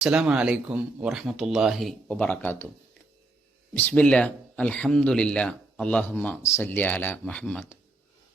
അസ്സലാം അലൈക്കും വറഹമത്തല്ലാഹി വബർക്കാത്തു ബിസ്മില്ല അൽഹംദുലില്ല അള്ളാഹുമ്മ സല്ലി അല മുഹമ്മദ്.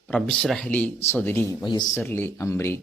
റബിസ്രഹ്ലി സദരി വയസ്സർലി അംരി.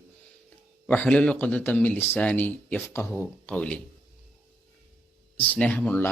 വഹലുൽ ഖുദത്തമ്മി ലിസാനി യഫ്ഖഹു കൗലി സ്നേഹമുള്ള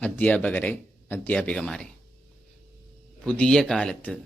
അധ്യാപകരെ അധ്യാപികമാരെ പുതിയ കാലത്ത്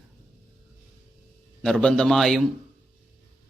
നിർബന്ധമായും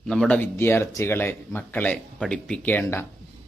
നമ്മുടെ വിദ്യാർത്ഥികളെ മക്കളെ പഠിപ്പിക്കേണ്ട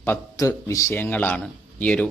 പത്ത് വിഷയങ്ങളാണ് ഈ ഒരു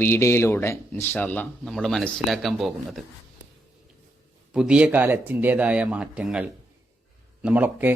വീഡിയോയിലൂടെ ഇൻഷാല്ല നമ്മൾ മനസ്സിലാക്കാൻ പോകുന്നത്. പുതിയ കാലത്തിന്റെതായ മാറ്റങ്ങൾ നമ്മളൊക്കെ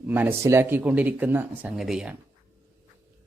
മനസ്സിലാക്കിക്കൊണ്ടിരിക്കുന്ന സംഗതിയാണ്.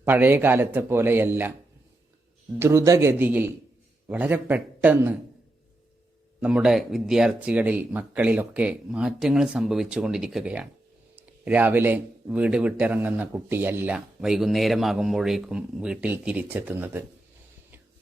പഴയ കാലത്തെ പോലെയല്ല ദ്രുതഗതിയിൽ വളരെ പെട്ടെന്ന് നമ്മുടെ വിദ്യാർത്ഥികളിൽ മക്കളിലൊക്കെ മാറ്റങ്ങൾ സംഭവിച്ചുകൊണ്ടിരിക്കുകയാണ്. രാവിലെ വീട് വിട്ടിറങ്ങുന്ന കുട്ടിയല്ല. വൈകുന്നേരമാകുമ്പോഴേക്കും വീട്ടിൽ തിരിച്ചെത്തുന്നത്.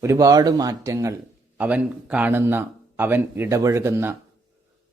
ഒരുപാട് മാറ്റങ്ങൾ അവൻ കാണുന്ന അവൻ ഇടപഴകുന്ന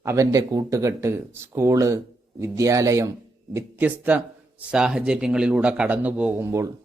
അവന്റെ കൂട്ടുകെട്ട് സ്കൂൾ വിദ്യാലയം വ്യത്യസ്ത സാഹചര്യങ്ങളിലൂടെ കടന്നു പോകുമ്പോൾ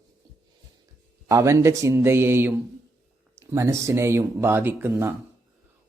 അവന്റെ ചിന്തയെയും മനസ്സിനെയും ബാധിക്കുന്ന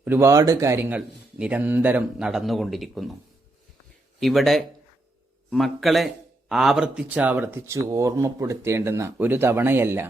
ഒരുപാട് കാര്യങ്ങൾ നിരന്തരം നടന്നുകൊണ്ടിരിക്കുന്നു. ഇവിടെ മക്കളെ ആവർത്തിച്ചാവർത്തിച്ച് ഓർമ്മപ്പെടുത്തേണ്ടുന്ന ഒരു തവണയല്ല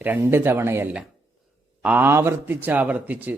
രണ്ട് തവണയല്ല ആവർത്തിച്ചാവർത്തിച്ച്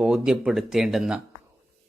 ബോധ്യപ്പെടുത്തേണ്ടുന്ന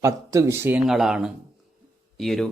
പത്ത് വിഷയങ്ങളാണ് ഈ ഒരു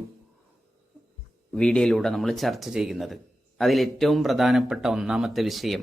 വീഡിയോയിലൂടെ നമ്മൾ ചർച്ച ചെയ്യുന്നത്. അതിൽ ഏറ്റവും പ്രധാനപ്പെട്ട ഒന്നാമത്തെ വിഷയം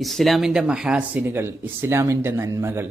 ഇസ്ലാമിന്റെ മഹാസിനുകൾ ഇസ്ലാമിന്റെ നന്മകൾ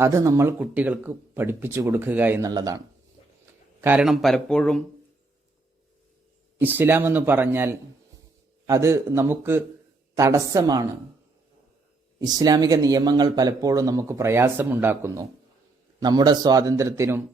അത് നമ്മൾ കുട്ടികൾക്ക് പഠിപ്പിച്ചു കൊടുക്കുക എന്നുള്ളതാണ്. കാരണം പലപ്പോഴും ഇസ്ലാം എന്ന് പറഞ്ഞാൽ അത് നമുക്ക് തടസ്സമാണ്. ഇസ്ലാമിക നിയമങ്ങൾ പലപ്പോഴും നമുക്ക് പ്രയാസമുണ്ടാക്കുന്നു. നമ്മുടെ സ്വാതന്ത്ര്യത്തിനും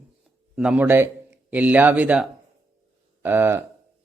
നമ്മുടെ എല്ലാവിധ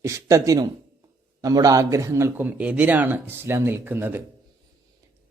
ഇഷ്ടത്തിനും നമ്മുടെ ആഗ്രഹങ്ങൾക്കും എതിരാണ് ഇസ്ലാം നിൽക്കുന്നത്.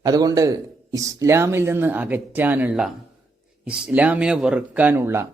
അതുകൊണ്ട് ഇസ്ലാമിൽ നിന്ന് അകറ്റാനുള്ള ഇസ്ലാമിനെ വെറുക്കാനുള്ള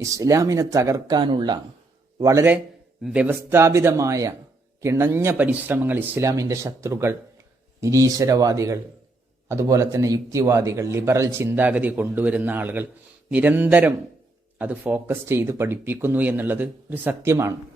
ഇസ്ലാമിനെ തകർക്കാനുള്ള വളരെ വ്യവസ്ഥാപിതമായ കിണഞ്ഞ പരിശ്രമങ്ങൾ ഇസ്ലാമിന്റെ ശത്രുക്കൾ നിരീശ്വരവാദികൾ അതുപോലെ തന്നെ യുക്തിവാദികൾ ലിബറൽ ചിന്താഗതി കൊണ്ടുവരുന്ന ആളുകൾ നിരന്തരം അത് ഫോക്കസ് ചെയ്ത് പഠിപ്പിക്കുന്നു എന്നുള്ളത് ഒരു സത്യമാണ്.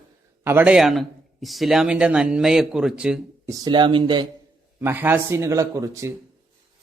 അവിടെയാണ് ഇസ്ലാമിന്റെ നന്മയെക്കുറിച്ച് ഇസ്ലാമിന്റെ മഹാസിനുകളെക്കുറിച്ച്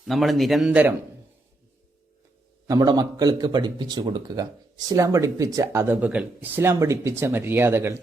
നമ്മൾ നിരന്തരം നമ്മുടെ മക്കൾക്ക് പഠിപ്പിച്ചു കൊടുക്കുക. ഇസ്ലാം പഠിപ്പിച്ച അതബുകൾ ഇസ്ലാം പഠിപ്പിച്ച മര്യാദകൾ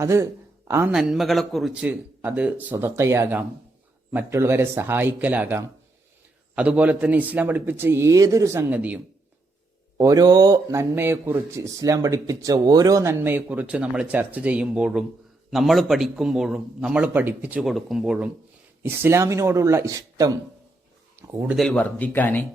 അത് ആ നന്മകളെക്കുറിച്ച് അത് സ്വതക്കയാകാം. മറ്റുള്ളവരെ സഹായിക്കലാകാം. അതുപോലെ തന്നെ ഇസ്ലാം പഠിപ്പിച്ച ഏതൊരു സംഗതിയും ഓരോ നന്മയെക്കുറിച്ച് ഇസ്ലാം പഠിപ്പിച്ച ഓരോ നന്മയെക്കുറിച്ച് നമ്മൾ ചർച്ച ചെയ്യുമ്പോഴും നമ്മൾ പഠിക്കുമ്പോഴും നമ്മൾ പഠിപ്പിച്ചു കൊടുക്കുമ്പോഴും ഇസ്ലാമിനോടുള്ള ഇഷ്ടം കൂടുതൽ വർദ്ധിക്കാനേ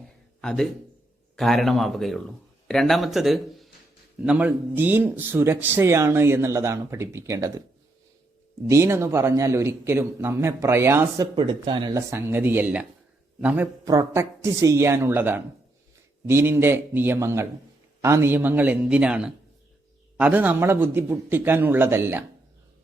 അത് കാരണമാവുകയുള്ളൂ. രണ്ടാമത്തത് നമ്മൾ ദീൻ സുരക്ഷയാണ് എന്നുള്ളതാണ് പഠിപ്പിക്കേണ്ടത്. ദീൻ എന്ന് പറഞ്ഞാൽ ഒരിക്കലും നമ്മെ പ്രയാസപ്പെടുത്താനുള്ള സംഗതിയല്ല. നമ്മെ പ്രൊട്ടക്റ്റ് ചെയ്യാനുള്ളതാണ് ദീനിന്റെ നിയമങ്ങൾ. ആ നിയമങ്ങൾ എന്തിനാണ്? അത് നമ്മളെ ബുദ്ധിമുട്ടിക്കാനുള്ളതല്ല.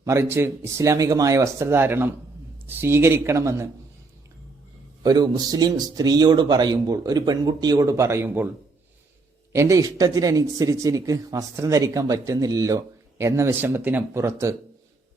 മറിച്ച് ഇസ്ലാമികമായ വസ്ത്രധാരണം സ്വീകരിക്കണമെന്ന് ഒരു മുസ്ലിം സ്ത്രീയോട് പറയുമ്പോൾ ഒരു പെൺകുട്ടിയോട് പറയുമ്പോൾ എന്റെ ഇഷ്ടത്തിനനുസരിച്ച് എനിക്ക് വസ്ത്രം ധരിക്കാൻ പറ്റുന്നില്ലല്ലോ എന്ന വിഷമത്തിനപ്പുറത്ത്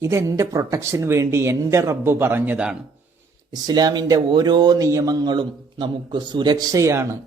ഇതെന്റെ പ്രൊട്ടക്ഷന് വേണ്ടി എന്റെ റബ്ബ് പറഞ്ഞതാണ്. ഇസ്ലാമിന്റെ ഓരോ നിയമങ്ങളും നമുക്ക് സുരക്ഷയാണ്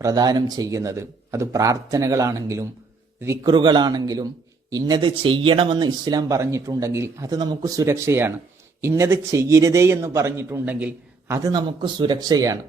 പ്രദാനം ചെയ്യുന്നത്. അത് പ്രാർത്ഥനകളാണെങ്കിലും വിക്രുകളാണെങ്കിലും ഇന്നത് ചെയ്യണമെന്ന് ഇസ്ലാം പറഞ്ഞിട്ടുണ്ടെങ്കിൽ അത് നമുക്ക് സുരക്ഷയാണ്. ഇന്നത് ചെയ്യരുതേ എന്ന് പറഞ്ഞിട്ടുണ്ടെങ്കിൽ അത് നമുക്ക് സുരക്ഷയാണ്.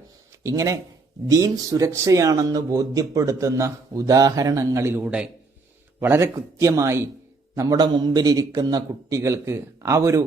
ഇങ്ങനെ ദീൻ സുരക്ഷയാണെന്ന് ബോധ്യപ്പെടുത്തുന്ന ഉദാഹരണങ്ങളിലൂടെ വളരെ കൃത്യമായി നമ്മുടെ മുമ്പിലിരിക്കുന്ന കുട്ടികൾക്ക് ആ ഒരു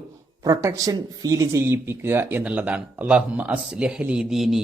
പ്രൊട്ടക്ഷൻ ഫീൽ ചെയ്യിപ്പിക്കുക എന്നുള്ളതാണ്. അള്ളാഹുമ്മ അസ്ലഹലി ദീനി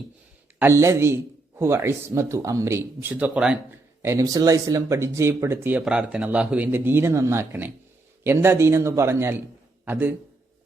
അല്ലദി ഹുവ ഇസ്മത്തു അമ്രി വിശുദ്ധ ഖുറാൻ നബിസല്ലാ ഇസ്ലം പരിചയപ്പെടുത്തിയ പ്രാർത്ഥന അള്ളാഹു എന്റെ ദീന നന്നാക്കണേ. എന്താ ദീനെന്ന് പറഞ്ഞാൽ അത്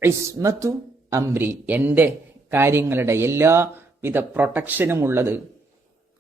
ഇസ്മത്തു അമ്രി എന്റെ കാര്യങ്ങളുടെ എല്ലാവിധ പ്രൊട്ടക്ഷനും ഉള്ളത്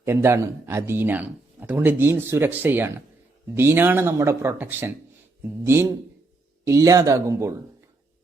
എന്താണ്? ആ ദീനാണ്. അതുകൊണ്ട് ദീൻ സുരക്ഷയാണ്. ദീനാണ് നമ്മുടെ പ്രൊട്ടക്ഷൻ. ദീൻ ഇല്ലാതാകുമ്പോൾ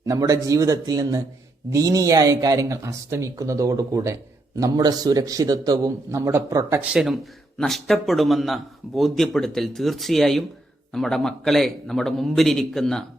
നമ്മുടെ ജീവിതത്തിൽ നിന്ന് ദീനിയായ കാര്യങ്ങൾ അസ്തമിക്കുന്നതോടുകൂടെ നമ്മുടെ സുരക്ഷിതത്വവും നമ്മുടെ പ്രൊട്ടക്ഷനും നഷ്ടപ്പെടുമെന്ന ബോധ്യപ്പെടുത്തൽ തീർച്ചയായും നമ്മുടെ മക്കളെ നമ്മുടെ മുമ്പിലിരിക്കുന്ന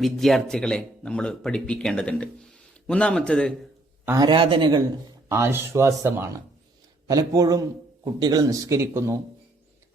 വിദ്യാർത്ഥികളെ നമ്മൾ പഠിപ്പിക്കേണ്ടതുണ്ട്. മൂന്നാമത്തത് ആരാധനകൾ ആശ്വാസമാണ്. പലപ്പോഴും കുട്ടികൾ നിഷ്കരിക്കുന്നു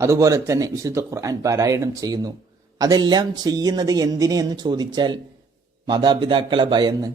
അതുപോലെ തന്നെ വിശുദ്ധ ഖുർആൻ പാരായണം ചെയ്യുന്നു. അതെല്ലാം ചെയ്യുന്നത് എന്തിനു എന്ന് ചോദിച്ചാൽ മാതാപിതാക്കളെ ഭയന്ന്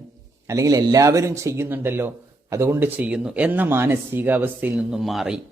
അല്ലെങ്കിൽ എല്ലാവരും ചെയ്യുന്നുണ്ടല്ലോ അതുകൊണ്ട് ചെയ്യുന്നു എന്ന മാനസികാവസ്ഥയിൽ നിന്നും മാറി.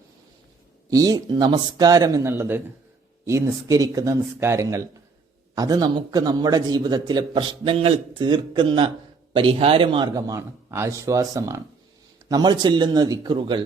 ഈ നമസ്കാരം എന്നുള്ളത് ഈ നിസ്കരിക്കുന്ന നിസ്കാരങ്ങൾ അത് നമുക്ക് നമ്മുടെ ജീവിതത്തിലെ പ്രശ്നങ്ങൾ തീർക്കുന്ന പരിഹാരമാർഗമാണ് ആശ്വാസമാണ്. നമ്മൾ ചൊല്ലുന്ന ദിക്റുകൾ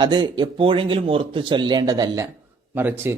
അത് എപ്പോഴെങ്കിലും ഓർത്ത് ചൊല്ലേണ്ടതല്ല. മറിച്ച്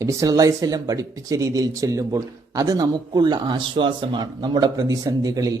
നബി സല്ലല്ലാഹി വസല്ലം പഠിപ്പിച്ച രീതിയിൽ ചൊല്ലുമ്പോൾ അത് നമുക്കുള്ള ആശ്വാസമാണ്. നമ്മുടെ പ്രതിസന്ധികളിൽ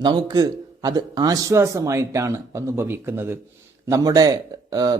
നമുക്ക് അത് ആശ്വാസമായിട്ടാണ് അനുഭവിക്കുന്നത്. നമ്മുടെ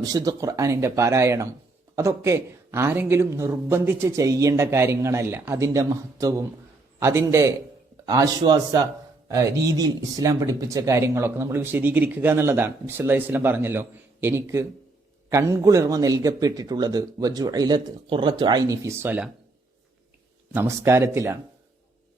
വിശുദ്ധ ഖുർആാനിന്റെ പാരായണം അതൊക്കെ ആരെങ്കിലും നിർബന്ധിച്ച് ചെയ്യേണ്ട കാര്യങ്ങളല്ല. അതിന്റെ മഹത്വവും അതിന്റെ ആശ്വാസ രീതിയിൽ ഇസ്ലാം പഠിപ്പിച്ച കാര്യങ്ങളൊക്കെ നമ്മൾ വിശദീകരിക്കുക എന്നുള്ളതാണ്. നബി ഇസ്ലാം വസല്ലം പറഞ്ഞല്ലോ എനിക്ക് കൺകുളിർമ നൽകപ്പെട്ടിട്ടുള്ളത് വജുഇലത്ത് ഖുറത്തു ഐനി ഫിസ്വല നമസ്കാരത്തിലാണ്.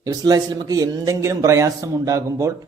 നബിസ്വല്ലാ വസല്ലമക്ക് എന്തെങ്കിലും പ്രയാസം ഉണ്ടാകുമ്പോൾ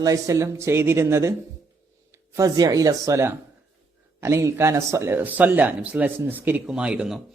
അലൈഹി വസല്ലം ചെയ്തിരുന്നത് ഫസ്യ ഇല അല്ലെങ്കിൽ കാന സ്വല- സ്വല്ല നബി സല്ലല്ലാഹു നിസ്കരിക്കുമായിരുന്നു.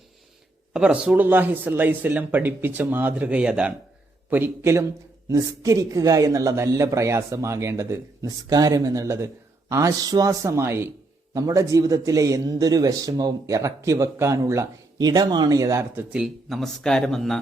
അപ്പൊ റസൂലുള്ളാഹി അള്ളാഹി വസല്ലം പഠിപ്പിച്ച മാതൃക അതാണ് അപ്പൊ ഒരിക്കലും നിസ്കരിക്കുക എന്നുള്ള നല്ല പ്രയാസമാകേണ്ടത് നിസ്കാരം എന്നുള്ളത് ആശ്വാസമായി നമ്മുടെ ജീവിതത്തിലെ എന്തൊരു വിഷമവും ഇറക്കി വെക്കാനുള്ള ഇടമാണ് യഥാർത്ഥത്തിൽ നമസ്കാരം എന്ന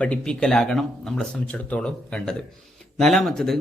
പഠിപ്പിക്കലാകണം നമ്മളെ സംബന്ധിച്ചിടത്തോളം വേണ്ടത്. നാലാമത്തത്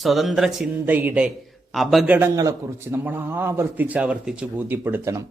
സ്വതന്ത്ര ചിന്തയുടെ അപകടങ്ങളെക്കുറിച്ച് നമ്മൾ ആവർത്തിച്ച് ആവർത്തിച്ച് ബോധ്യപ്പെടുത്തണം.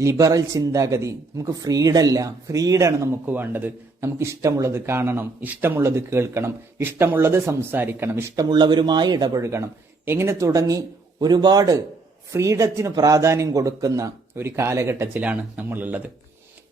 ലിബറൽ ചിന്താഗതി. നമുക്ക് ഫ്രീഡല്ല. ഫ്രീഡാണ് നമുക്ക് വേണ്ടത്. നമുക്ക് ഇഷ്ടമുള്ളത് കാണണം. ഇഷ്ടമുള്ളത് കേൾക്കണം. ഇഷ്ടമുള്ളത് സംസാരിക്കണം. ഇഷ്ടമുള്ളവരുമായി ഇടപഴകണം. എങ്ങനെ തുടങ്ങി? ഒരുപാട് ഫ്രീഡത്തിന് പ്രാധാന്യം കൊടുക്കുന്ന ഒരു കാലഘട്ടത്തിലാണ് നമ്മളുള്ളത്.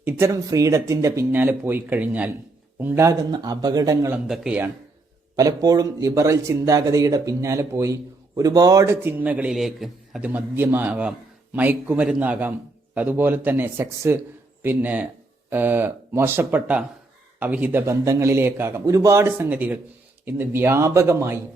ഇത്തരം ഫ്രീഡത്തിന്റെ പിന്നാലെ പോയി കഴിഞ്ഞാൽ ഉണ്ടാകുന്ന അപകടങ്ങൾ എന്തൊക്കെയാണ്? പലപ്പോഴും ലിബറൽ ചിന്താഗതിയുടെ പിന്നാലെ പോയി ഒരുപാട് തിന്മകളിലേക്ക് അത് മദ്യമാകാം മയക്കുമരുന്നാകാം അതുപോലെ തന്നെ സെക്സ് പിന്നെ മോശപ്പെട്ട അവിഹിത ബന്ധങ്ങളിലേക്കാകാം. ഒരുപാട് സംഗതികൾ ഇന്ന് വ്യാപകമായി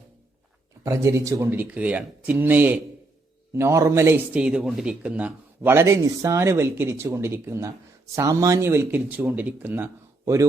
പ്രചരിച്ചു കൊണ്ടിരിക്കുകയാണ്. തിന്മയെ നോർമലൈസ് ചെയ്തുകൊണ്ടിരിക്കുന്ന വളരെ നിസ്സാരവൽക്കരിച്ചു കൊണ്ടിരിക്കുന്ന സാമാന്യവൽക്കരിച്ചു കൊണ്ടിരിക്കുന്ന ഒരു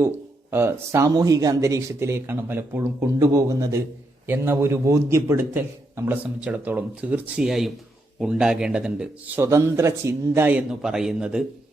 സാമൂഹിക അന്തരീക്ഷത്തിലേക്കാണ് പലപ്പോഴും കൊണ്ടുപോകുന്നത് എന്ന ഒരു ബോധ്യപ്പെടുത്തൽ നമ്മളെ സംബന്ധിച്ചിടത്തോളം തീർച്ചയായും ഉണ്ടാകേണ്ടതുണ്ട്. സ്വതന്ത്ര ചിന്ത എന്ന് പറയുന്നത്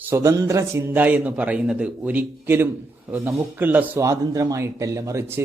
സ്വതന്ത്ര ചിന്ത എന്ന് പറയുന്നത് ഒരിക്കലും നമുക്കുള്ള സ്വാതന്ത്ര്യമായിട്ടല്ല. മറിച്ച്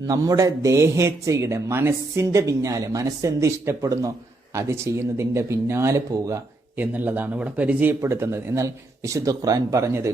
നമ്മുടെ ദേഹേച്ഛയുടെ മനസ്സിന്റെ പിന്നാലെ മനസ്സെന്ത് ഇഷ്ടപ്പെടുന്നോ അത് ചെയ്യുന്നതിന്റെ പിന്നാലെ പോവുക എന്നുള്ളതാണ് ഇവിടെ പരിചയപ്പെടുത്തുന്നത്. എന്നാൽ വിശുദ്ധ ഖുർആൻ പറഞ്ഞത്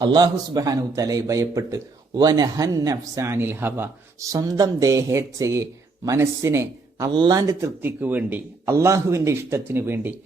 അള്ളാഹു സുബാനു തലയെ ഭയപ്പെട്ട് വനഹൻ ഹവ സ്വന്തം ദേഹേച്ഛയെ മനസ്സിനെ അള്ളാന്റെ തൃപ്തിക്ക് വേണ്ടി അള്ളാഹുവിന്റെ ഇഷ്ടത്തിന് വേണ്ടി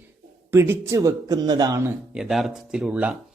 പിടിച്ചു വെക്കുന്നതാണ് യഥാർത്ഥത്തിലുള്ള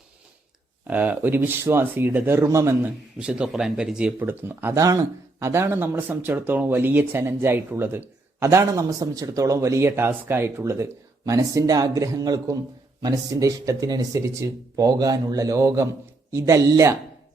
ഒരു വിശ്വാസിയുടെ ധർമ്മമെന്ന് വിശുദ്ധ ഖുർആൻ പരിചയപ്പെടുത്തുന്നു. അതാണ് അതാണ് നമ്മളെ സംബന്ധിച്ചിടത്തോളം വലിയ ചലഞ്ചായിട്ടുള്ളത്. അതാണ് നമ്മെ സംബന്ധിച്ചിടത്തോളം വലിയ ടാസ്ക് ആയിട്ടുള്ളത് മനസ്സിന്റെ ആഗ്രഹങ്ങൾക്കും മനസ്സിന്റെ ഇഷ്ടത്തിനനുസരിച്ച് പോകാനുള്ള ലോകം ഇതല്ല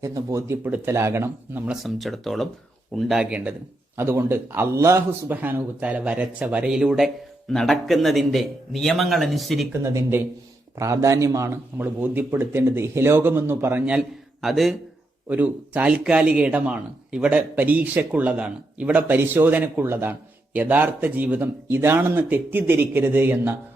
എന്ന് ബോധ്യപ്പെടുത്തലാകണം നമ്മളെ സംബന്ധിച്ചിടത്തോളം ഉണ്ടാകേണ്ടത്. അതുകൊണ്ട് അള്ളാഹു സുബാനുഹുത്താല വരച്ച വരയിലൂടെ നടക്കുന്നതിന്റെ നിയമങ്ങൾ അനുസരിക്കുന്നതിന്റെ പ്രാധാന്യമാണ് നമ്മൾ ബോധ്യപ്പെടുത്തേണ്ടത്. ഇഹലോകമെന്ന് പറഞ്ഞാൽ അത് ഒരു താൽക്കാലിക ഇടമാണ്. ഇവിടെ പരീക്ഷക്കുള്ളതാണ് ഇവിടെ പരിശോധനക്കുള്ളതാണ് യഥാർത്ഥ ജീവിതം ഇതാണെന്ന് തെറ്റിദ്ധരിക്കരുത് എന്ന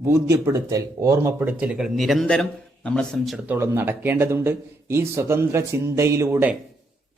ബോധ്യപ്പെടുത്തൽ ഓർമ്മപ്പെടുത്തലുകൾ നിരന്തരം നമ്മളെ സംബന്ധിച്ചിടത്തോളം നടക്കേണ്ടതുണ്ട്. ഈ സ്വതന്ത്ര ചിന്തയിലൂടെ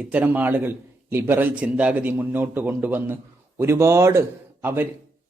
ഇത്തരം ആളുകൾ ലിബറൽ ചിന്താഗതി മുന്നോട്ട് കൊണ്ടുവന്ന് ഒരുപാട് അവർ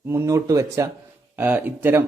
മുന്നോട്ട് വെച്ച ഇത്തരം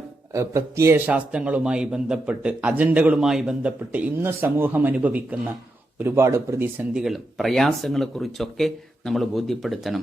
പ്രത്യയ ശാസ്ത്രങ്ങളുമായി ബന്ധപ്പെട്ട് അജണ്ടകളുമായി ബന്ധപ്പെട്ട് ഇന്ന് സമൂഹം അനുഭവിക്കുന്ന ഒരുപാട് പ്രതിസന്ധികളും പ്രയാസങ്ങളെ കുറിച്ചൊക്കെ നമ്മൾ ബോധ്യപ്പെടുത്തണം.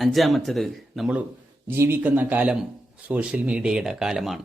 അഞ്ചാമത്തത് നമ്മൾ ജീവിക്കുന്ന കാലം സോഷ്യൽ മീഡിയയുടെ കാലമാണ്.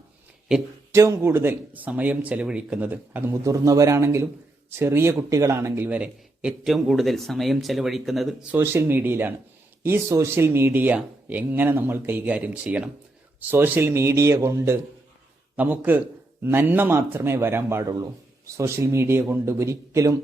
ഏറ്റവും കൂടുതൽ സമയം ചെലവഴിക്കുന്നത് അത് മുതിർന്നവരാണെങ്കിലും ചെറിയ കുട്ടികളാണെങ്കിൽ വരെ ഏറ്റവും കൂടുതൽ സമയം ചെലവഴിക്കുന്നത് സോഷ്യൽ മീഡിയയിലാണ്. ഈ സോഷ്യൽ മീഡിയ എങ്ങനെ നമ്മൾ കൈകാര്യം ചെയ്യണം? സോഷ്യൽ മീഡിയ കൊണ്ട് നമുക്ക് നന്മ മാത്രമേ വരാൻ പാടുള്ളൂ. സോഷ്യൽ മീഡിയ കൊണ്ട് ഒരിക്കലും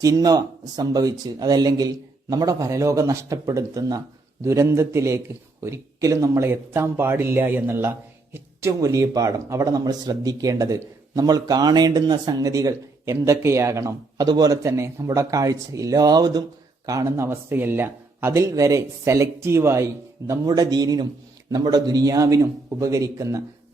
തിന്മ സംഭവിച്ച് അതല്ലെങ്കിൽ നമ്മുടെ പരലോകം നഷ്ടപ്പെടുത്തുന്ന ദുരന്തത്തിലേക്ക് ഒരിക്കലും നമ്മളെ എത്താൻ പാടില്ല എന്നുള്ള ഏറ്റവും വലിയ പാഠം അവിടെ നമ്മൾ ശ്രദ്ധിക്കേണ്ടത് നമ്മൾ കാണേണ്ടുന്ന സംഗതികൾ എന്തൊക്കെയാകണം? അതുപോലെ തന്നെ നമ്മുടെ കാഴ്ച എല്ലാവതും കാണുന്ന അവസ്ഥയല്ല. അതിൽ വരെ സെലക്റ്റീവായി നമ്മുടെ ദീനിനും നമ്മുടെ ദുനിയാവിനും ഉപകരിക്കുന്ന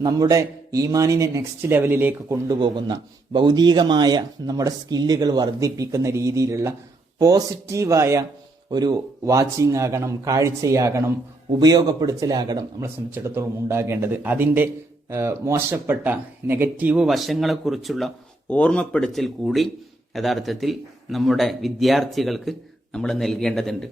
നമ്മുടെ ഈമാനിനെ നെക്സ്റ്റ് ലെവലിലേക്ക് കൊണ്ടുപോകുന്ന ഭൗതികമായ നമ്മുടെ സ്കില്ലുകൾ വർദ്ധിപ്പിക്കുന്ന രീതിയിലുള്ള പോസിറ്റീവായ ഒരു വാച്ചിങ് ആകണം കാഴ്ചയാകണം ഉപയോഗപ്പെടുത്തലാകണം നമ്മളെ സംബന്ധിച്ചിടത്തോളം ഉണ്ടാകേണ്ടത്. അതിന്റെ ആ, മോശപ്പെട്ട നെഗറ്റീവ് വശങ്ങളെക്കുറിച്ചുള്ള ഓർമ്മപ്പെടുത്തൽ കൂടി യഥാർത്ഥത്തിൽ നമ്മുടെ വിദ്യാർത്ഥികൾക്ക് നമ്മൾ നൽകേണ്ടതുണ്ട്.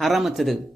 ആറാമത്തത്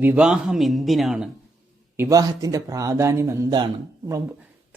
വിവാഹം എന്തിനാണ്? വിവാഹത്തിന്റെ പ്രാധാന്യം എന്താണ്?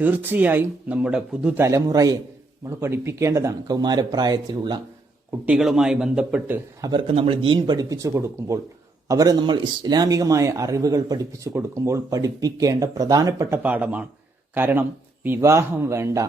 തീർച്ചയായും നമ്മുടെ പുതുതലമുറയെ നമ്മൾ പഠിപ്പിക്കേണ്ടതാണ്. കൗമാരപ്രായത്തിലുള്ള കുട്ടികളുമായി ബന്ധപ്പെട്ട് അവർക്ക് നമ്മൾ ദീൻ പഠിപ്പിച്ചു കൊടുക്കുമ്പോൾ അവർ നമ്മൾ ഇസ്ലാമികമായ അറിവുകൾ പഠിപ്പിച്ചു കൊടുക്കുമ്പോൾ പഠിപ്പിക്കേണ്ട പ്രധാനപ്പെട്ട പാഠമാണ്. കാരണം വിവാഹം വേണ്ട.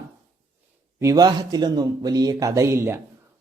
വിവാഹത്തിലൊന്നും വലിയ കഥയില്ല.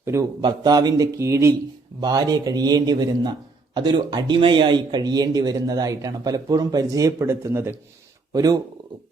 ഒരു ഭർത്താവിന്റെ കീഴിൽ ഭാര്യ കഴിയേണ്ടി വരുന്ന അതൊരു അടിമയായി കഴിയേണ്ടി വരുന്നതായിട്ടാണ് പലപ്പോഴും പരിചയപ്പെടുത്തുന്നത്. ഒരു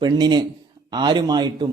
പെണ്ണിന് ആരുമായിട്ടും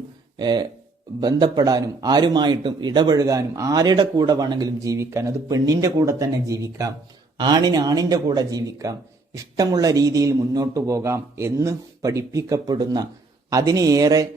ബന്ധപ്പെടാനും ആരുമായിട്ടും ഇടപഴകാനും ആരുടെ കൂടെ വേണമെങ്കിലും ജീവിക്കാൻ അത് പെണ്ണിന്റെ കൂടെ തന്നെ ജീവിക്കാം. ആണിന് ആണിന്റെ കൂടെ ജീവിക്കാം. ഇഷ്ടമുള്ള രീതിയിൽ മുന്നോട്ടു പോകാം എന്ന് പഠിപ്പിക്കപ്പെടുന്ന അതിന് ഏറെ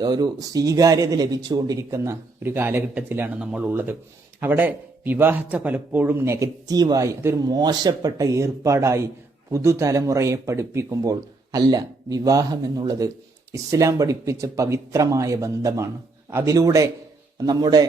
ഒരു സ്വീകാര്യത ലഭിച്ചുകൊണ്ടിരിക്കുന്ന ഒരു കാലഘട്ടത്തിലാണ് നമ്മൾ ഉള്ളത് അവിടെ വിവാഹത്തെ പലപ്പോഴും നെഗറ്റീവായി അതൊരു മോശപ്പെട്ട ഏർപ്പാടായി പുതുതലമുറയെ പഠിപ്പിക്കുമ്പോൾ അല്ല വിവാഹം എന്നുള്ളത് ഇസ്ലാം പഠിപ്പിച്ച പവിത്രമായ ബന്ധമാണ്. അതിലൂടെ നമ്മുടെ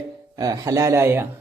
ഹലാലായ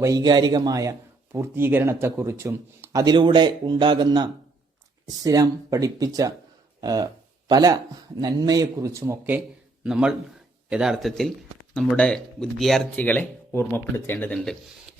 വൈകാരികമായ പൂർത്തീകരണത്തെക്കുറിച്ചും അതിലൂടെ ഉണ്ടാകുന്ന ഇസ്ലാം പഠിപ്പിച്ച പല നന്മയെക്കുറിച്ചുമൊക്കെ നമ്മൾ യഥാർത്ഥത്തിൽ നമ്മുടെ വിദ്യാർത്ഥികളെ ഓർമ്മപ്പെടുത്തേണ്ടതുണ്ട്.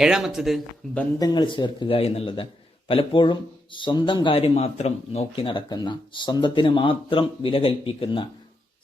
ഏഴാമത്തത് ബന്ധങ്ങൾ ചേർക്കുക എന്നുള്ളത്. പലപ്പോഴും സ്വന്തം കാര്യം മാത്രം നോക്കി നടക്കുന്ന സ്വന്തത്തിന് മാത്രം വില കൽപ്പിക്കുന്ന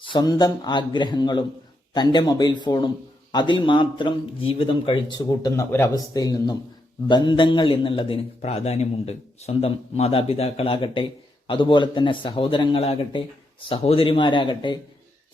സ്വന്തം ആഗ്രഹങ്ങളും തന്റെ മൊബൈൽ ഫോണും അതിൽ മാത്രം ജീവിതം കഴിച്ചുകൂട്ടുന്ന ഒരവസ്ഥയിൽ നിന്നും ബന്ധങ്ങൾ എന്നുള്ളതിന് പ്രാധാന്യമുണ്ട്. സ്വന്തം മാതാപിതാക്കളാകട്ടെ അതുപോലെ തന്നെ സഹോദരങ്ങളാകട്ടെ സഹോദരിമാരാകട്ടെ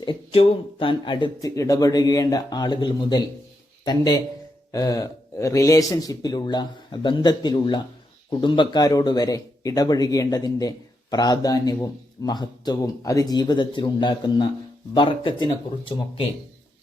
ഏറ്റവും താൻ അടുത്ത് ഇടപഴകേണ്ട ആളുകൾ മുതൽ തന്റെ റിലേഷൻഷിപ്പിലുള്ള ബന്ധത്തിലുള്ള കുടുംബക്കാരോട് വരെ ഇടപഴകേണ്ടതിന്റെ പ്രാധാന്യവും മഹത്വവും അത് ജീവിതത്തിൽ ഉണ്ടാക്കുന്ന ബർക്കത്തിനെ കുറിച്ചുമൊക്കെ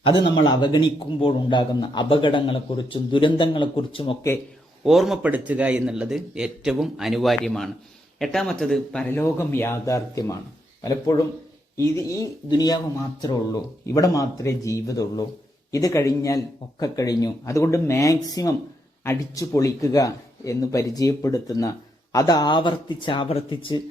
അത് നമ്മൾ അവഗണിക്കുമ്പോൾ ഉണ്ടാകുന്ന അപകടങ്ങളെക്കുറിച്ചും ദുരന്തങ്ങളെക്കുറിച്ചുമൊക്കെ ഓർമ്മപ്പെടുത്തുക എന്നുള്ളത് ഏറ്റവും അനിവാര്യമാണ്. എട്ടാമത്തത് പരലോകം യാഥാർത്ഥ്യമാണ്. പലപ്പോഴും ഇത് ഈ ദുനിയാവ് മാത്രമേ ഉള്ളൂ ഇവിടെ മാത്രമേ ജീവിതമുള്ളൂ. ഇത് കഴിഞ്ഞാൽ ഒക്കെ കഴിഞ്ഞു. അതുകൊണ്ട് മാക്സിമം അടിച്ചു പൊളിക്കുക എന്ന് പരിചയപ്പെടുത്തുന്ന അത് ആവർത്തിച്ച് ആവർത്തിച്ച്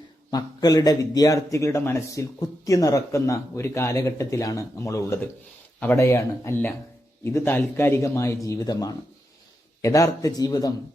മക്കളുടെ വിദ്യാർത്ഥികളുടെ മനസ്സിൽ കുത്തി നിറക്കുന്ന ഒരു കാലഘട്ടത്തിലാണ് നമ്മളുള്ളത്. അവിടെയാണ് അല്ല ഇത് താൽക്കാലികമായ ജീവിതമാണ്. യഥാർത്ഥ ജീവിതം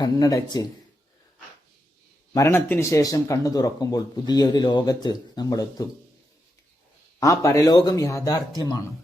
കണ്ണടച്ച് മരണത്തിന് ശേഷം കണ്ണു തുറക്കുമ്പോൾ പുതിയൊരു ലോകത്ത് നമ്മളെത്തും. ആ പരലോകം യാഥാർത്ഥ്യമാണ്.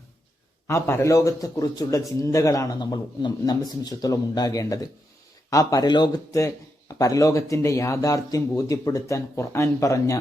ആ പരലോകത്തെക്കുറിച്ചുള്ള ചിന്തകളാണ് നമ്മൾ നമ്മെ സംബന്ധിച്ചിടത്തോളം ഉണ്ടാകേണ്ടത്. ആ പരലോകത്തെ പരലോകത്തിന്റെ യാഥാർത്ഥ്യം ബോധ്യപ്പെടുത്താൻ ഖുർആൻ പറഞ്ഞ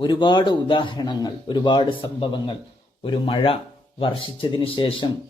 ഒരുപാട് ഉദാഹരണങ്ങൾ ഒരുപാട് സംഭവങ്ങൾ ഒരു മഴ വർഷിച്ചതിന് ശേഷം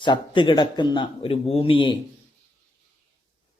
ചത്തുകിടക്കുന്ന ഒരു ഭൂമിയെ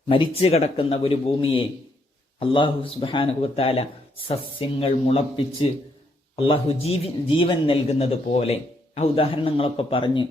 മരിച്ചു കിടക്കുന്ന ഒരു ഭൂമിയെ അള്ളാഹു സുബാനുഭവത്താല സസ്യങ്ങൾ മുളപ്പിച്ച് അള്ളാഹു ജീവി ജീവൻ നൽകുന്നത് പോലെ. ആ ഉദാഹരണങ്ങളൊക്കെ പറഞ്ഞ്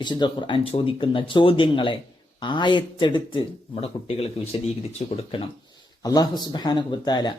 വിശുദ്ധ ഖുർആൻ ചോദിക്കുന്ന ചോദ്യങ്ങളെ ആയത്തെടുത്ത് നമ്മുടെ കുട്ടികൾക്ക് വിശദീകരിച്ചു കൊടുക്കണം. അള്ളാഹു സുബാനുഭവത്താല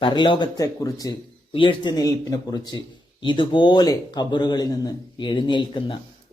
പരലോകത്തെക്കുറിച്ച് ഉയർത്തെഴുന്നേൽപ്പിനെ കുറിച്ച് ഇതുപോലെ കബറുകളിൽ നിന്ന് എഴുന്നേൽക്കുന്ന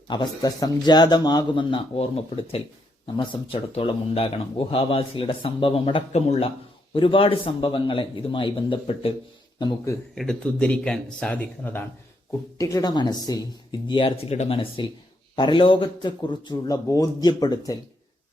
അവസ്ഥ സംജാതമാകുമെന്ന ഓർമ്മപ്പെടുത്തൽ നമ്മളെ സംബന്ധിച്ചിടത്തോളം ഉണ്ടാകണം. ഗുഹാവാസികളുടെ സംഭവം അടക്കമുള്ള ഒരുപാട് സംഭവങ്ങളെ ഇതുമായി ബന്ധപ്പെട്ട് നമുക്ക് എടുത്തുദ്ധരിക്കാൻ സാധിക്കുന്നതാണ്. കുട്ടികളുടെ മനസ്സിൽ വിദ്യാർത്ഥികളുടെ മനസ്സിൽ പരലോകത്തെക്കുറിച്ചുള്ള ബോധ്യപ്പെടുത്തൽ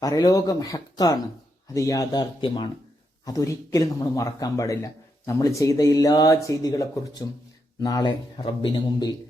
പരലോകം ഹക്കാണ് അത് യാഥാർത്ഥ്യമാണ്. അതൊരിക്കലും നമ്മൾ മറക്കാൻ പാടില്ല. നമ്മൾ ചെയ്ത എല്ലാ ചെയ്തികളെക്കുറിച്ചും നാളെ റബ്ബിന് മുമ്പിൽ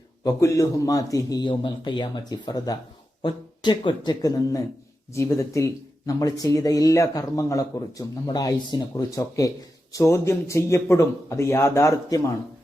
ഒറ്റക്കൊറ്റക്ക് നിന്ന് ജീവിതത്തിൽ നമ്മൾ ചെയ്ത എല്ലാ കർമ്മങ്ങളെക്കുറിച്ചും നമ്മുടെ ആയുസിനെ കുറിച്ചൊക്കെ ചോദ്യം ചെയ്യപ്പെടും. അത് യാഥാർത്ഥ്യമാണ്.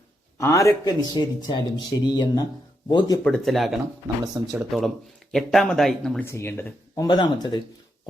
ആരൊക്കെ നിഷേധിച്ചാലും ശരിയെന്ന ബോധ്യപ്പെടുത്തലാകണം നമ്മളെ സംബന്ധിച്ചിടത്തോളം. എട്ടാമതായി നമ്മൾ ചെയ്യേണ്ടത് ഒമ്പതാമത്തത്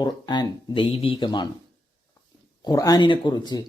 ഖുർആൻ ദൈവീകമാണ്. ഖുർആാനിനെ കുറിച്ച്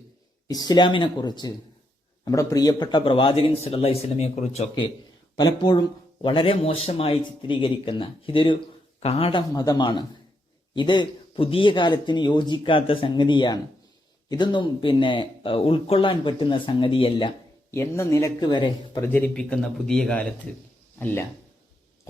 ഇസ്ലാമിനെ കുറിച്ച് നമ്മുടെ പ്രിയപ്പെട്ട പ്രവാചകൻ സല്ല വസല്ലമയെ കുറിച്ചൊക്കെ പലപ്പോഴും വളരെ മോശമായി ചിത്രീകരിക്കുന്ന ഇതൊരു കാട മതമാണ് ഇത് പുതിയ കാലത്തിന് യോജിക്കാത്ത സംഗതിയാണ്. ഇതൊന്നും പിന്നെ ഉൾക്കൊള്ളാൻ പറ്റുന്ന സംഗതിയല്ല എന്ന നിലയ്ക്ക് വരെ പ്രചരിപ്പിക്കുന്ന പുതിയ കാലത്ത് അല്ല.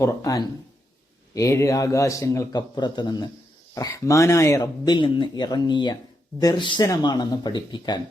ഖുർആൻ ഏഴ് ആകാശങ്ങൾക്കപ്പുറത്ത് നിന്ന് റഹ്മാനായ റബ്ബിൽ നിന്ന് ഇറങ്ങിയ ദർശനമാണെന്ന് പഠിപ്പിക്കാൻ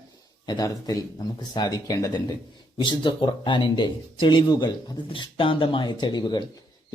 യഥാർത്ഥത്തിൽ നമുക്ക് സാധിക്കേണ്ടതുണ്ട്. വിശുദ്ധ ഖുർആാനിന്റെ തെളിവുകൾ അത് ദൃഷ്ടാന്തമായ തെളിവുകൾ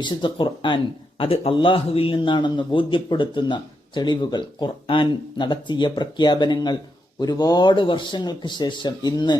വിശുദ്ധ ഖുർആൻ അത് അള്ളാഹുവിൽ നിന്നാണെന്ന് ബോധ്യപ്പെടുത്തുന്ന തെളിവുകൾ. ഖുർആൻ നടത്തിയ പ്രഖ്യാപനങ്ങൾ ഒരുപാട് വർഷങ്ങൾക്ക് ശേഷം ഇന്ന്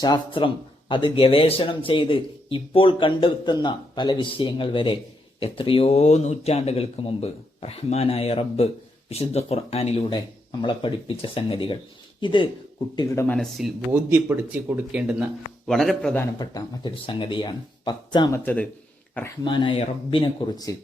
ശാസ്ത്രം അത് ഗവേഷണം ചെയ്ത് ഇപ്പോൾ കണ്ടെത്തുന്ന പല വിഷയങ്ങൾ വരെ എത്രയോ നൂറ്റാണ്ടുകൾക്ക് മുമ്പ് റഹ്മാനായ റബ്ബ് വിശുദ്ധ ഖുർആാനിലൂടെ നമ്മളെ പഠിപ്പിച്ച സംഗതികൾ. ഇത് കുട്ടികളുടെ മനസ്സിൽ ബോധ്യപ്പെടുത്തി കൊടുക്കേണ്ടുന്ന വളരെ പ്രധാനപ്പെട്ട മറ്റൊരു സംഗതിയാണ്. പത്താമത്തത് റഹ്മാനായ റബ്ബിനെക്കുറിച്ച്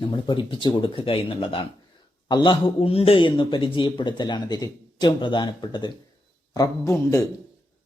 നമ്മൾ പഠിപ്പിച്ചു കൊടുക്കുക എന്നുള്ളതാണ്. അള്ളാഹു ഉണ്ട് എന്ന് പരിചയപ്പെടുത്തലാണ് ഇതിൽ ഏറ്റവും പ്രധാനപ്പെട്ടത്. റബ്ബുണ്ട്.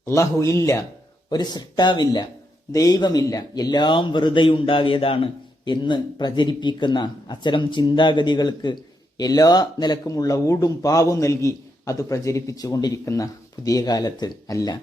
അള്ളാഹു ഇല്ല. ഒരു സൃഷ്ടാവില്ല. ദൈവമില്ല. എല്ലാം വെറുതെ ഉണ്ടാകിയതാണ് എന്ന് പ്രചരിപ്പിക്കുന്ന അച്ചരം ചിന്താഗതികൾക്ക് എല്ലാ നിലക്കുമുള്ള ഊടും പാവും നൽകി അത് പ്രചരിപ്പിച്ചുകൊണ്ടിരിക്കുന്ന പുതിയ കാലത്ത് അല്ല.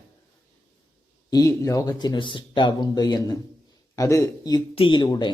ഈ ലോകത്തിനൊരു സൃഷ്ടാവുണ്ട് എന്ന് അത് യുക്തിയിലൂടെ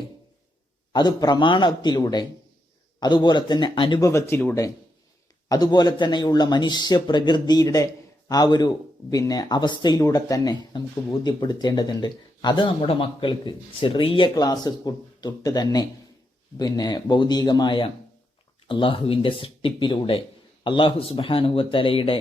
അത് പ്രമാണത്തിലൂടെ അതുപോലെ തന്നെ അനുഭവത്തിലൂടെ അതുപോലെ തന്നെയുള്ള മനുഷ്യ പ്രകൃതിയുടെ ആ ഒരു പിന്നെ അവസ്ഥയിലൂടെ തന്നെ നമുക്ക് ബോധ്യപ്പെടുത്തേണ്ടതുണ്ട്. അത് നമ്മുടെ മക്കൾക്ക് ചെറിയ ക്ലാസ് തൊട്ട് തന്നെ പിന്നെ ഭൗതികമായ അള്ളാഹുവിന്റെ സൃഷ്ടിപ്പിലൂടെ അള്ളാഹു സുബാനുവത്തലയുടെ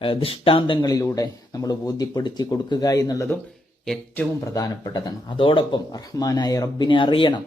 ദൃഷ്ടാന്തങ്ങളിലൂടെ നമ്മൾ ബോധ്യപ്പെടുത്തി കൊടുക്കുക എന്നുള്ളതും ഏറ്റവും പ്രധാനപ്പെട്ടതാണ്. അതോടൊപ്പം റഹ്മാനായ റബ്ബിനെ അറിയണം.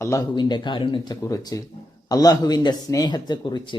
അള്ളാഹുവിന്റെ കാരുണ്യത്തെക്കുറിച്ച് അള്ളാഹുവിന്റെ സ്നേഹത്തെക്കുറിച്ച്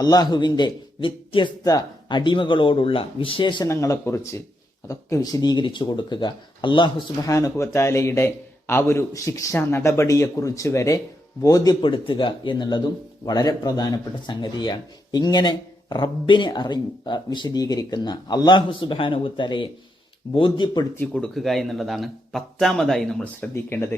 അള്ളാഹുവിന്റെ വ്യത്യസ്ത അടിമകളോടുള്ള വിശേഷണങ്ങളെക്കുറിച്ച് അതൊക്കെ വിശദീകരിച്ചു കൊടുക്കുക. അള്ളാഹു സുബാനുഹുവത്താലയുടെ ആ ഒരു ശിക്ഷാ നടപടിയെക്കുറിച്ച് വരെ ബോധ്യപ്പെടുത്തുക എന്നുള്ളതും വളരെ പ്രധാനപ്പെട്ട സംഗതിയാണ്. ഇങ്ങനെ റബ്ബിനെ അറി വിശദീകരിക്കുന്ന അള്ളാഹു സുബാനുഹുത്തലയെ ബോധ്യപ്പെടുത്തി കൊടുക്കുക എന്നുള്ളതാണ് പത്താമതായി നമ്മൾ ശ്രദ്ധിക്കേണ്ടത്.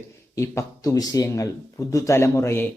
ഈ പത്തു വിഷയങ്ങൾ പുതുതലമുറയെ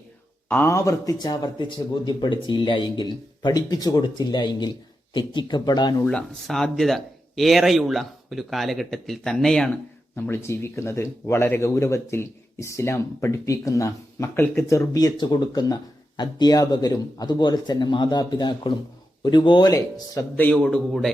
ആവർത്തിച്ചാവർത്തിച്ച് ബോധ്യപ്പെടുത്തിയില്ല എങ്കിൽ പഠിപ്പിച്ചു കൊടുത്തില്ല എങ്കിൽ തെറ്റിക്കപ്പെടാനുള്ള സാധ്യത ഏറെയുള്ള ഒരു കാലഘട്ടത്തിൽ തന്നെയാണ് നമ്മൾ ജീവിക്കുന്നത്. വളരെ ഗൗരവത്തിൽ ഇസ്ലാം പഠിപ്പിക്കുന്ന മക്കൾക്ക് തെർബിയത്ത് കൊടുക്കുന്ന അധ്യാപകരും അതുപോലെ തന്നെ മാതാപിതാക്കളും ഒരുപോലെ ശ്രദ്ധയോടുകൂടെ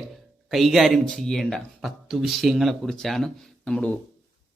കൈകാര്യം ചെയ്യേണ്ട പത്തു വിഷയങ്ങളെക്കുറിച്ചാണ് നമ്മൾ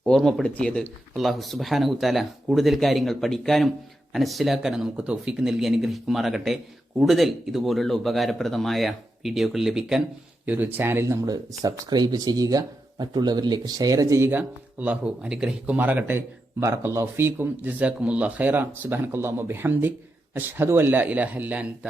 ഓർമ്മപ്പെടുത്തിയത്. അള്ളാഹു സുബാനഹുത്താല കൂടുതൽ കാര്യങ്ങൾ പഠിക്കാനും മനസ്സിലാക്കാനും നമുക്ക് തോഫിക്ക് നൽകി അനുഗ്രഹിക്കുമാറാകട്ടെ. കൂടുതൽ ഇതുപോലുള്ള ഉപകാരപ്രദമായ വീഡിയോകൾ ലഭിക്കാൻ ഈ ഒരു ചാനൽ നമ്മൾ സബ്സ്ക്രൈബ് ചെയ്യുക മറ്റുള്ളവരിലേക്ക് ഷെയർ ചെയ്യുക. അള്ളാഹു അനുഗ്രഹിക്കുമാറാകട്ടെ. ബാറക്കല്ലാഹു ഫീക്കും. ജസാക്കുമുല്ലാ ഖൈറ. സുബ്ഹാനക്കല്ലാഹു ബിഹംദിക്. അഷ്ഹദു അല്ലാ ഇലാഹ ഇല്ലാ അൻത.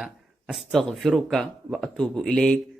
അസ്തഗ്ഫിറുക വഅതൂബു ഇലൈക്.